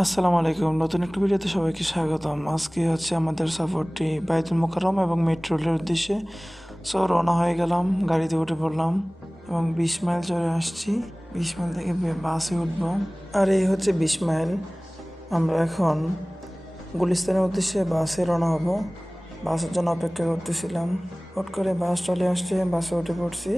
আসসালামু আলাইকুম। নতুন একটা ভিডিওতে সবাইকে স্বাগতম। আজকে হচ্ছে আমাদের সফরটি বাইতুল মোকাররম এবং মেট্রো রেলের উদ্দেশ্যে। সো রওনা হয়ে গেলাম, গাড়িতে উঠে পড়লাম এবং বিশ মাইল চলে আসছি। বিশ মাইল থেকে বাসে উঠবো। আর এই হচ্ছে বিশ মাইল। আমরা এখন গুলিস্তানের উদ্দেশ্যে বাসে রওনা হব। বাসের জন্য অপেক্ষা করতেছিলাম। হুট করে বাস চলে আসছে, বাসে উঠে পড়ছি।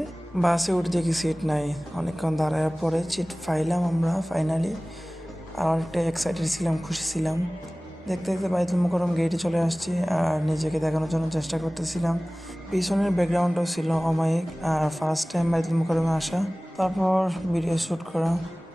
বাসে উঠে দেখি সিট নাই। অনেকক্ষণ দাঁড়ায় পরে সিট পাইলাম আমরা ফাইনালি আর অনেকটা এক্সাইটেড ছিলাম, খুশি ছিলাম। দেখতে দেখতে বাইতুল মোকরম গেটে চলে আসছি আর নিজেকে দেখানোর জন্য চেষ্টা করতেছিলাম। পিছনের ব্যাকগ্রাউন্ডটাও ছিল অমায়িক আর ফার্স্ট টাইম বাইতুল মোকরমে আসা। তারপর ভিডিও শ্যুট করা,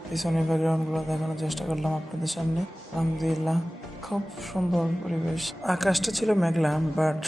পিছনের ব্যাকগ্রাউন্ডগুলো দেখানোর চেষ্টা করলাম আপনাদের সামনে। আলহামদুলিল্লাহ, খুব সুন্দর পরিবেশ। আকাশটা ছিল মেঘলা বাট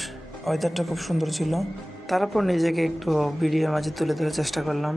ওয়েদারটা খুব সুন্দর ছিল। তারপর নিজেকে একটু ভিডিওর মাঝে তুলে ধরার চেষ্টা করলাম।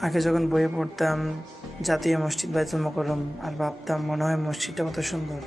আগে যখন বইয়ে পড়তাম, জাতীয় মসজিদ বাইতুল মোকরম আর ভাবতাম মনে হয় মসজিদটা কত সুন্দর।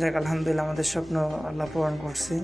যাক, আলহামদুলিল্লাহ আমাদের স্বপ্ন আল্লাহ পূরণ করছে।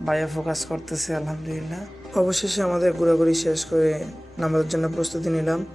বাইরে ফোকাস করতেছে, আলহামদুলিল্লাহ। অবশেষে আমাদের ঘোরাঘুরি শেষ করে নামাজের জন্য প্রস্তুতি নিলাম।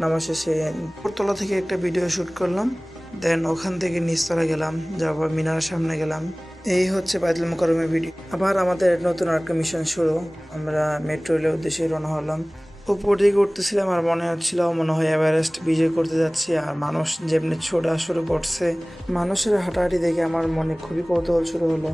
নামাজ শেষে উপরতলা থেকে একটা ভিডিও শ্যুট করলাম। দেন ওখান থেকে নিচতলা গেলাম যারপর মিনারের সামনে গেলাম। এই হচ্ছে বাইতুল মোকরমের ভিডিও আবার আমাদের নতুন আরেকটা মিশন শুরু। আমরা মেট্রো রেলের উদ্দেশ্যে রওনা হলাম। উপর দিকে উঠতেছিলাম আর মনে হচ্ছিল, মনে হয় এভারেস্ট বিজয় করতে যাচ্ছি আর মানুষ যেমনি ছোটা শুরু করছে। মানুষের হাঁটাহাঁটি দেখে আমার মনে খুবই কৌতূহল শুরু হলো।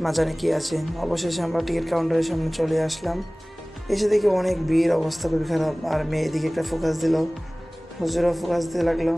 না জানি কি আছে? অবশেষে আমরা টিকিট কাউন্টারের সামনে চলে আসলাম। এসে দেখি অনেক ভিড়, অবস্থা খুবই খারাপ আর মেয়ে দিকে একটা ফোকাস দিল। হুজুরও ফোকাস দিতে লাগল।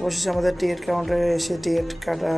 অবশেষে আমাদের টিকিট কাউন্টারে এসে টিকিট কাটা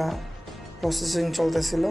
প্রসেসিং চলতেছিল।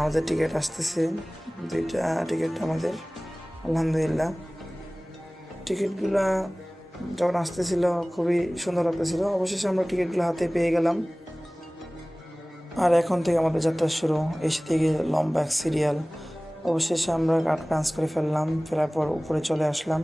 আমাদের টিকিট আসতেছে। দুইটা টিকিট আমাদের, আলহামদুলিল্লাহ। টিকিটগুলো যখন আসতেছিল, খুবই সুন্দর লাগতেছিল। অবশেষে আমরা টিকিটগুলো হাতে পেয়ে গেলাম। আর এখন থেকে আমাদের যাত্রা শুরু। এসে থেকে লম্বা এক সিরিয়াল। অবশেষে আমরা কাট ডান্স করে ফেললাম, ফেরার পর উপরে চলে আসলাম।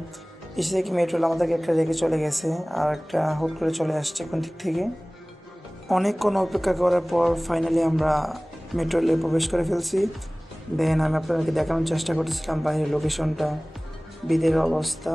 এসে থেকে মেট্রোল আমাদেরকে একটা রেখে চলে গেছে, আর একটা হুট করে চলে আসছে কোন দিক থেকে। অনেকক্ষণ অপেক্ষা করার পর ফাইনালি আমরা মেট্রো রেলে প্রবেশ করে ফেলছি। দেন আমি আপনাদেরকে দেখানোর চেষ্টা করতেছিলাম বাইরের লোকেশনটা বিদের অবস্থা।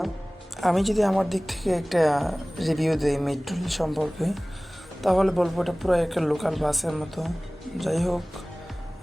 আমি যদি আমার দিক থেকে একটা রিভিউ দিই মেট্রো রেল সম্পর্কে, তাহলে বলব এটা পুরো একটা লোকাল বাসের মতো। যাই হোক,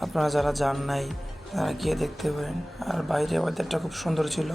আপনারা যারা যান নাই, তারা গিয়ে দেখতে পারেন। আর বাইরে ওয়েদারটা খুব সুন্দর ছিল।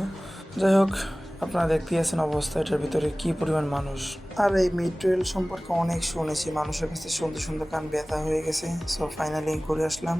যাই হোক, আপনারা দেখতে আছেন অবস্থা, এটার ভিতরে কি পরিমাণ মানুষ। আর এই মেট্রো রেল সম্পর্কে অনেক শুনেছি, মানুষের কাছে সুন্দর সুন্দর কান ব্যথা হয়ে গেছে। সো ফাইনালি ঘুরে আসলাম।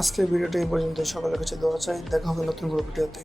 আজকের ভিডিওটা এই পর্যন্ত সকলের কাছে দেওয়া চাই। দেখা হবে নতুন কোনো ভিডিওতে